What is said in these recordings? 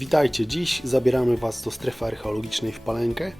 Witajcie, dziś zabieramy Was do strefy archeologicznej w Palenkę.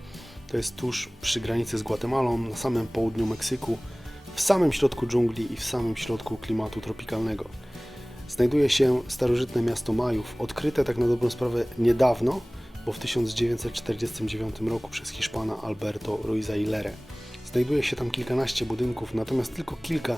To jest tuż przy granicy z Gwatemalą, na samym południu Meksyku, w samym środku dżungli i w samym środku klimatu tropikalnego. Znajduje się starożytne miasto Majów, odkryte tak na dobrą sprawę niedawno, bo w 1949 roku przez Hiszpana Alberto Ruiza Hilere. Znajduje się tam kilkanaście budynków, natomiast tylko kilka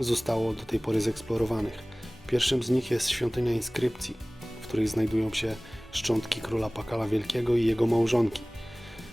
zostało do tej pory zeksplorowanych. Pierwszym z nich jest świątynia inskrypcji, której znajdują się szczątki króla Pakala Wielkiego i jego małżonki.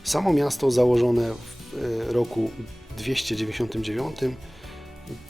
Samo miasto założone w e, roku 299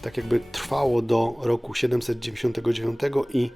tak jakby trwało do roku 799 i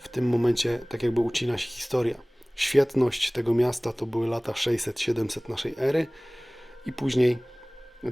w tym momencie tak jakby ucina się historia. Świetność tego miasta to były lata 600-700 naszej ery i później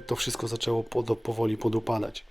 to wszystko zaczęło powoli podupadać.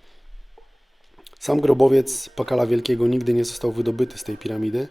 Sam grobowiec Pakala Wielkiego nigdy nie został wydobyty z tej piramidy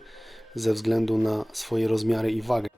ze względu na swoje rozmiary i wagę.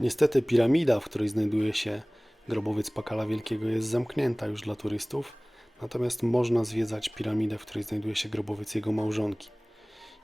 Niestety piramida, w której znajduje się grobowiec Pakala Wielkiego jest zamknięta już dla turystów, natomiast można zwiedzać piramidę, w której znajduje się grobowiec jego małżonki.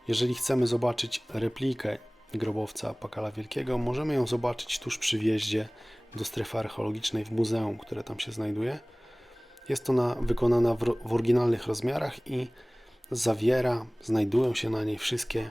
Jeżeli chcemy zobaczyć replikę grobowca Pakala Wielkiego, możemy ją zobaczyć tuż przy wjeździe do strefy archeologicznej w muzeum, które tam się znajduje. Jest ona wykonana w, w oryginalnych rozmiarach i zawiera, znajdują się na niej wszystkie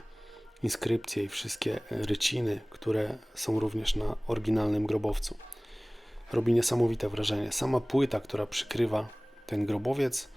inskrypcje i wszystkie ryciny, które są również na oryginalnym grobowcu. Robi niesamowite wrażenie. Sama płyta, która przykrywa ten grobowiec,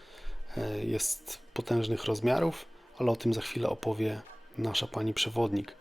e, jest potężnych rozmiarów, ale o tym za chwilę opowie nasza pani przewodnik.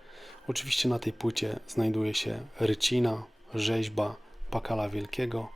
Oczywiście na tej płycie znajduje się rycina, rzeźba Pakala Wielkiego,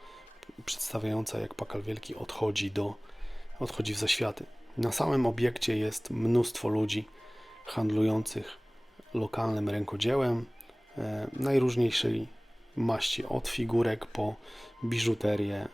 przedstawiająca jak Pakal Wielki odchodzi do odchodzi w zaświaty. Na samym obiekcie jest mnóstwo ludzi handlujących lokalnym rękodziełem e, najróżniejszej maści, od figurek po biżuterię, e,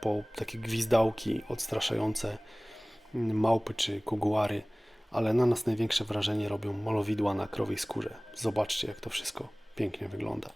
po takie gwizdałki odstraszające małpy czy kuguary, ale na nas największe wrażenie robią malowidła na krowej skórze. Zobaczcie, jak to wszystko pięknie wygląda.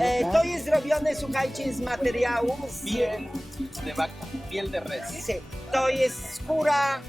E, to jest zrobione, słuchajcie, z materiału. Z, piel de vaca, piel de res. z, to jest skóra,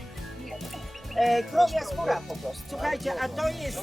e, krowia skóra po prostu. Słuchajcie, a to jest,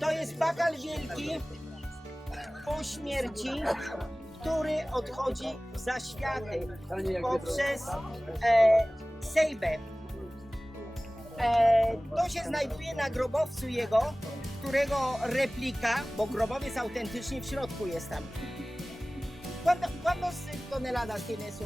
to jest bakal wielki po śmierci, który odchodzi w zaświaty poprzez e, sejbę. E, to się znajduje na grobowcu jego, którego replika, bo grobowiec autentycznie w środku jest tam. ¿Cuánto- ¿Cuántos toneladas tiene su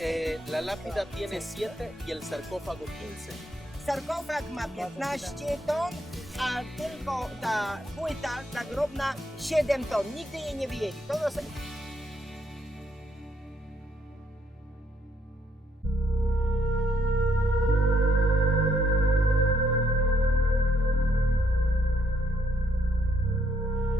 Eh, la lápida tiene 7 y el sarcófago 15. sarkofag? Ma 15 ton, a tylko ta płyta, ta grobna 7 ton. Nigdy jej nie wyjęli. To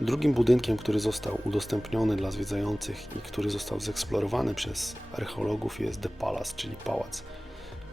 Drugim budynkiem, który został udostępniony dla zwiedzających i który został zeksplorowany przez archeologów jest The Palace, czyli pałac.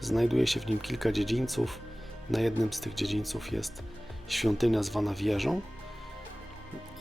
Znajduje się w nim kilka dziedzińców. Na jednym z tych dziedzińców jest świątynia zwana wieżą.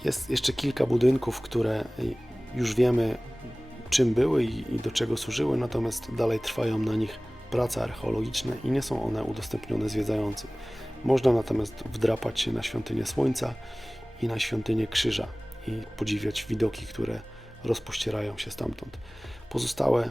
Jest jeszcze kilka budynków, które już wiemy czym były i, do czego służyły, natomiast dalej trwają na nich prace archeologiczne i nie są one udostępnione zwiedzającym. Można natomiast wdrapać się na świątynię Słońca i na świątynię Krzyża i podziwiać widoki, które rozpościerają się stamtąd. Pozostałe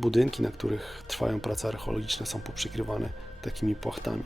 budynki, na których trwają prace archeologiczne, są poprzykrywane takimi płachtami.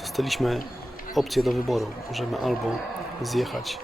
Dostaliśmy opcję do wyboru. Możemy albo zjechać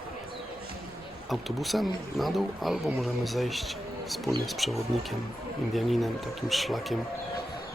autobusem na dół, albo możemy zejść wspólnie z przewodnikiem, Indianinem, takim szlakiem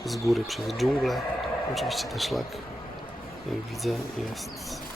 z góry przez dżunglę. Oczywiście ten szlak, jak widzę, jest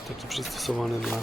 taki przystosowany dla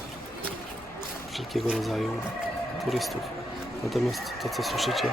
wszelkiego rodzaju turystów. Natomiast to, co słyszycie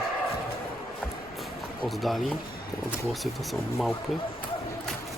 w oddali, te odgłosy to są małpy.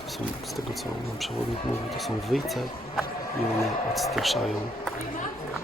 To są, z tego co nam przewodnik mówi, to są wyjce i one odstraszają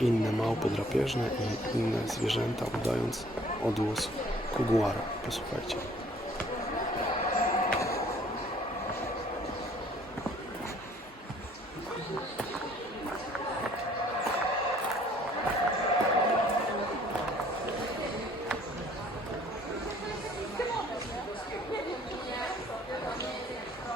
inne małpy drapieżne i inne zwierzęta, udając odgłos kuguara. Posłuchajcie.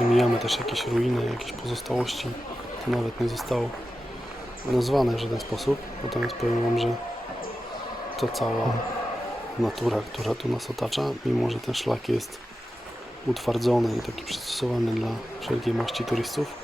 Tu widzę, mijamy też jakieś ruiny, jakieś pozostałości. To nawet nie zostało nazwane w żaden sposób. Natomiast powiem Wam, że to cała natura, która tu nas otacza, mimo że ten szlak jest utwardzony i taki przystosowany dla wszelkiej maści turystów,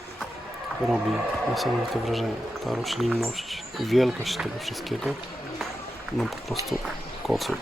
robi niesamowite wrażenie. Ta roślinność, wielkość tego wszystkiego, no po prostu kocu.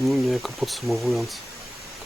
Niejako podsumowując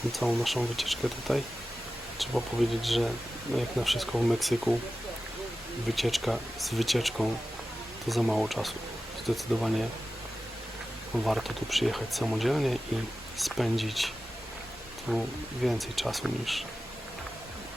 tą całą naszą wycieczkę tutaj, trzeba powiedzieć, że no jak na wszystko w Meksyku wycieczka z wycieczką to za mało czasu. Zdecydowanie warto tu przyjechać samodzielnie i spędzić tu więcej czasu niż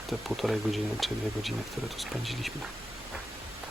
te półtorej godziny czy dwie godziny, które tu spędziliśmy.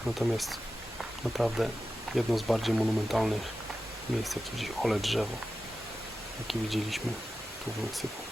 Natomiast naprawdę jedno z bardziej monumentalnych miejsc, jakie gdzieś ole drzewo jakie widzieliśmy tu w Meksyku.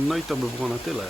No i to by było na tyle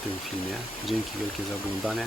w tym filmie. Dzięki wielkie za oglądanie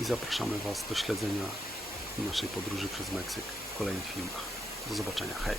i zapraszamy Was do śledzenia naszej podróży przez Meksyk w kolejnych filmach. Do zobaczenia. Hej!